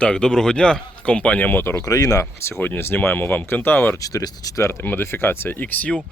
Так, доброго дня. Компанія Мотор Україна. Сьогодні знімаємо вам Кентавр 404 модифікація XU.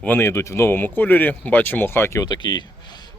Вони йдуть в новому кольорі. Бачимо хакі отакий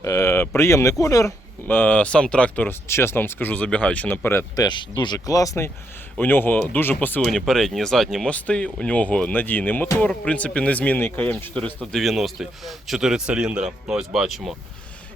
е, приємний колір. Е, сам трактор, чесно вам скажу, забігаючи наперед, теж дуже класний. У нього дуже посилені передні і задні мости. У нього надійний мотор, в принципі, незмінний КМ 490 4 циліндра. Ось бачимо.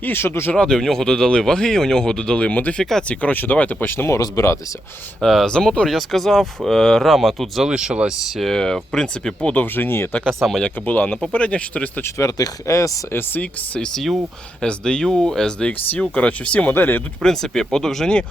І що дуже радий, у нього додали ваги, у нього додали модифікації. Коротше, давайте почнемо розбиратися. Е, За мотор я сказав, е, рама тут залишилась е, в принципі по довжині, така сама, як і була на попередніх 404 S, SX, SU, SDU, SDXU. Коротше, всі моделі йдуть в принципі по довжині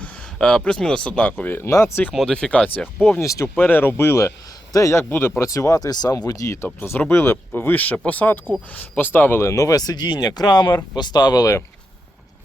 плюс-мінус однакові. На цих модифікаціях повністю переробили. Те, як буде працювати сам водій. Тобто зробили вище посадку, поставили нове сидіння, крамер, поставили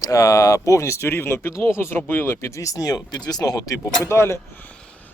е, повністю рівну підлогу, зробили підвісні, підвісного типу педалі.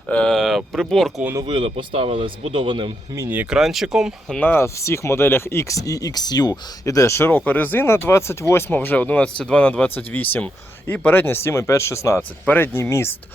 Е, приборку оновили, поставили збудованим міні-екранчиком. На всіх моделях X і XU іде широка резина 28, вже 11,2 на 28 і передня 7,5-16. Передній міст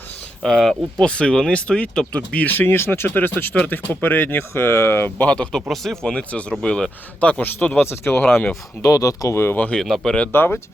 е, посилений стоїть, тобто більший, ніж на 404 попередніх. Е, багато хто просив, вони це зробили. Також 120 кг додаткової ваги наперед давить.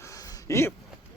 І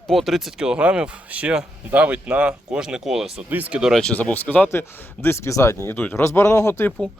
по 30 кг ще давить на кожне колесо. Диски, до речі, забув сказати. Диски задні йдуть розбарного типу.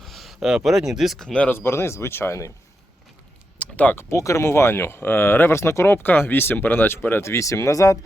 е, Передній диск не розбарний, звичайний. Так, по кермуванню. Е, Реверсна коробка, 8 передач вперед, 8 назад.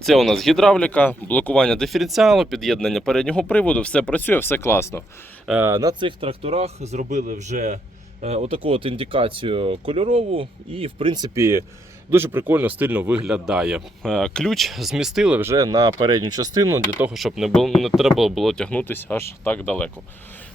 Це у нас гідравліка, блокування диференціалу, під'єднання переднього приводу, все працює, все класно. Е, На цих тракторах зробили вже отаку от індикацію кольорову і, в принципі, дуже прикольно, стильно виглядає. Е, Ключ змістили вже на передню частину для того, щоб не, було, не треба було тягнутися аж так далеко.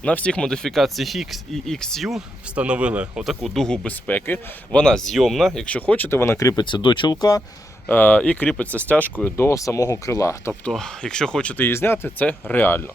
На всіх модифікаціях X і XU встановили отаку дугу безпеки. Вона зйомна, якщо хочете, вона кріпиться до чулка е, і кріпиться стяжкою до самого крила. Тобто, якщо хочете її зняти, це реально.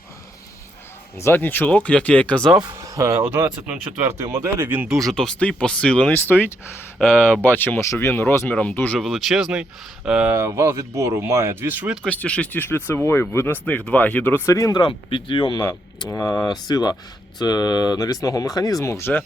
Задній чулок, як я і казав, е, 1104 моделі, він дуже товстий, посилений стоїть. Е, Бачимо, що він розміром дуже величезний. Е, Вал відбору має дві швидкості 6-шліцевої, виносних два гідроциліндра, підйомна е, сила навісного механізму вже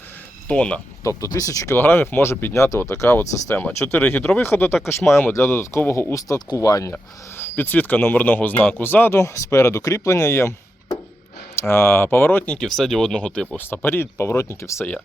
тонна. Тобто 1000 кг може підняти отака от система. Чотири гідровиходи також маємо для додаткового устаткування. Підсвітка номерного знаку ззаду, спереду кріплення є. Е, Поворотники все діодного типу. Стопорі, поворотники, все є.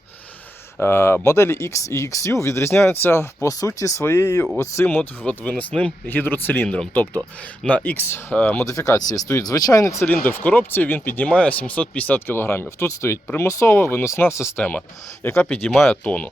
Е, Моделі X і XU відрізняються по суті своєю оцим от, от виносним гідроциліндром. Тобто на X е, модифікації стоїть звичайний циліндр в коробці, він піднімає 750 кг. Тут стоїть примусова виносна система, яка підіймає тонну.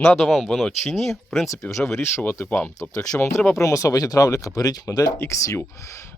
Надо вам воно чи ні, в принципі, вже вирішувати вам. Тобто, якщо вам треба примусова гідравліка, беріть модель XU.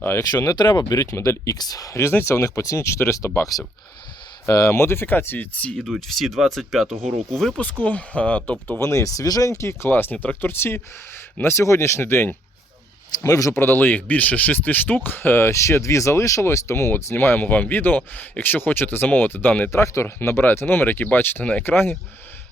А якщо не треба, беріть модель X. Різниця в них по ціні 400 баксів. Е, Модифікації ці йдуть всі 25-го року випуску, тобто вони свіженькі, класні тракторці. На сьогоднішній день ми вже продали їх більше 6 штук, е, ще дві залишилось, тому от знімаємо вам відео. Якщо хочете замовити даний трактор, набирайте номер, який бачите на екрані.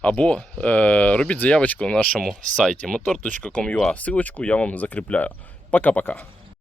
Або е, робіть заявочку на нашому сайті motor.com.ua. Силочку я вам закріпляю. Пока-пока.